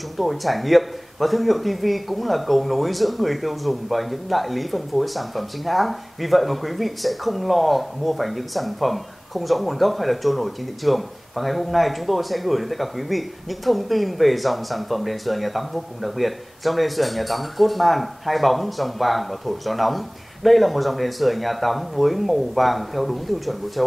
chúng tôi trải nghiệm và thương hiệu TV cũng là cầu nối giữa người tiêu dùng và những đại lý phân phối sản phẩm chính hãng. Vì vậy mà quý vị sẽ không lo mua phải những sản phẩm không rõ nguồn gốc hay là trôi nổi trên thị trường. Và ngày hôm nay chúng tôi sẽ gửi đến tất cả quý vị những thông tin về dòng sản phẩm đèn sửa nhà tắm vô cùng đặc biệt. Dòng đèn sửa nhà tắm Cotman, hai bóng, dòng vàng và thổi gió nóng. Đây là một dòng đèn sửa nhà tắm với màu vàng theo đúng tiêu chuẩn của châu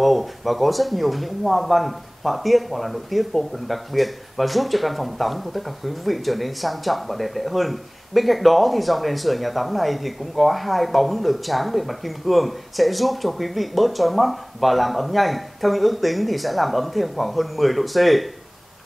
Âu và có rất nhiều những hoa văn, họa tiết hoặc là nội tiết vô cùng đặc biệt và giúp cho căn phòng tắm của tất cả quý vị trở nên sang trọng và đẹp đẽ hơn. Bên cạnh đó thì dòng đèn sửa nhà tắm này thì cũng có hai bóng được tráng bề mặt kim cương sẽ giúp cho quý vị bớt chói mắt và làm ấm nhanh. Theo những ước tính thì sẽ làm ấm thêm khoảng hơn 10 độ C.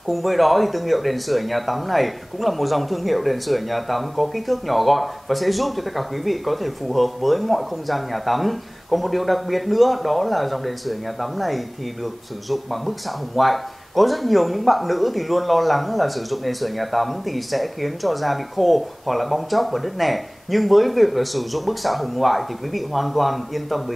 Cùng với đó thì thương hiệu đèn sửa nhà tắm này cũng là một dòng thương hiệu đèn sửa nhà tắm có kích thước nhỏ gọn và sẽ giúp cho tất cả quý vị có thể phù hợp với mọi không gian nhà tắm. Còn một điều đặc biệt nữa đó là dòng đèn sửa nhà tắm này thì được sử dụng bằng bức xạ hồng ngoại. Có rất nhiều những bạn nữ thì luôn lo lắng là sử dụng đèn sửa nhà tắm thì sẽ khiến cho da bị khô hoặc là bong chóc và đứt nẻ. Nhưng với việc là sử dụng bức xạ hồng ngoại thì quý vị hoàn toàn yên tâm về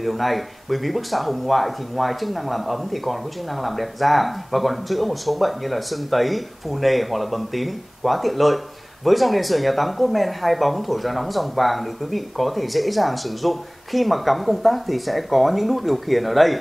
điều này. Bởi vì bức xạ hồng ngoại thì ngoài chức năng làm ấm thì còn có chức năng làm đẹp da và còn chữa một số bệnh như là sưng tấy, phù nề hoặc là bầm tím. Quá tiện lợi. Với dòng đèn sửa nhà tắm Cotman, hai bóng thổi gió nóng dòng vàng được quý vị có thể dễ dàng sử dụng. Khi mà cắm công tắc thì sẽ có những nút điều khiển ở đây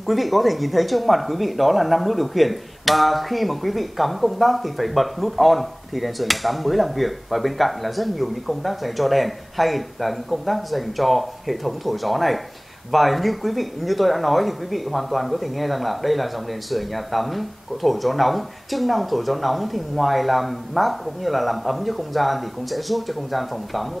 quý vị có thể nhìn thấy trước mặt quý vị đó là năm nút điều khiển và khi mà quý vị cắm công tắc thì phải bật nút on thì đèn sửa nhà tắm mới làm việc. Và bên cạnh là rất nhiều những công tác dành cho đèn hay là những công tác dành cho hệ thống thổi gió này. Và như quý vị như tôi đã nói thì quý vị hoàn toàn có thể nghe rằng là đây là dòng đèn sửa nhà tắm có thổi gió nóng. Chức năng thổi gió nóng thì ngoài làm mát cũng như là làm ấm cho không gian thì cũng sẽ giúp cho không gian phòng tắm của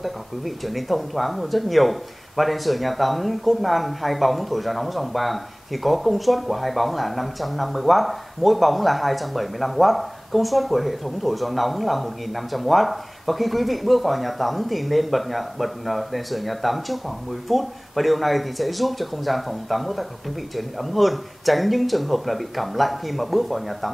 tất cả quý vị trở nên thông thoáng hơn rất nhiều. Và đèn sửa nhà tắm Cotman hai bóng thổi gió nóng dòng vàng thì có công suất của hai bóng là 550W, mỗi bóng nóng là 275W. Công suất của hệ thống thổi gió nóng là 1500W. Và khi quý vị bước vào nhà tắm thì nên bật nhà bật ờ, đèn sửa nhà tắm trước khoảng 10 phút và điều này thì sẽ giúp cho không gian phòng tắm của tất cả quý vị trở nên ấm hơn, tránh những trường hợp là bị cảm lạnh khi mà bước vào nhà tắm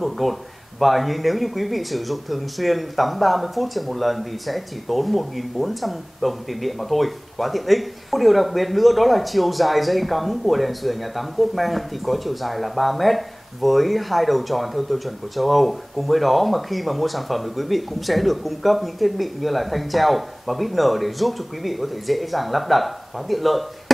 đột ngột. Và như nếu như quý vị sử dụng thường xuyên tắm 30 phút trên một lần thì sẽ chỉ tốn 1.400 đồng tiền điện mà thôi, quá tiện ích. Một điều đặc biệt nữa đó là chiều dài dây cắm của đèn sửa nhà tắm Cotman thì có chiều dài là 3 mét với hai đầu tròn theo tiêu chuẩn của châu Âu. Cùng với đó mà khi mà mua sản phẩm thì quý vị cũng sẽ được cung cấp những thiết bị như là thanh treo và vít nở để giúp cho quý vị có thể dễ dàng lắp đặt, quá tiện lợi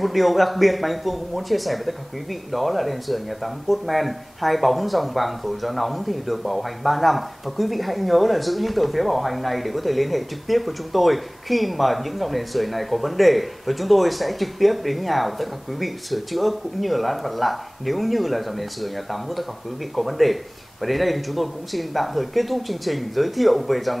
một điều đặc biệt mà anh Phương cũng muốn chia sẻ với tất cả quý vị, đó là đèn sửa nhà tắm Cotman hai bóng dòng vàng thổi gió nóng thì được bảo hành 3 năm. Và quý vị hãy nhớ là giữ những tờ phiếu bảo hành này để có thể liên hệ trực tiếp với chúng tôi khi mà những dòng đèn sửa này có vấn đề. Và chúng tôi sẽ trực tiếp đến nhà của tất cả quý vị sửa chữa cũng như là lắp đặt lại nếu như là dòng đèn sửa nhà tắm của tất cả quý vị có vấn đề. Và đến đây thì chúng tôi cũng xin tạm thời kết thúc chương trình giới thiệu về dòng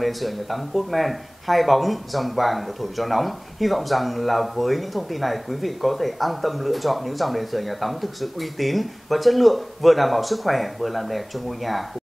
đèn sửa nhà tắm Cotman hai bóng, dòng vàng và thổi gió nóng. Hy vọng rằng là với những thông tin này, quý vị có thể an tâm lựa chọn những dòng đèn sửa nhà tắm thực sự uy tín và chất lượng, vừa đảm bảo sức khỏe, vừa làm đẹp cho ngôi nhà.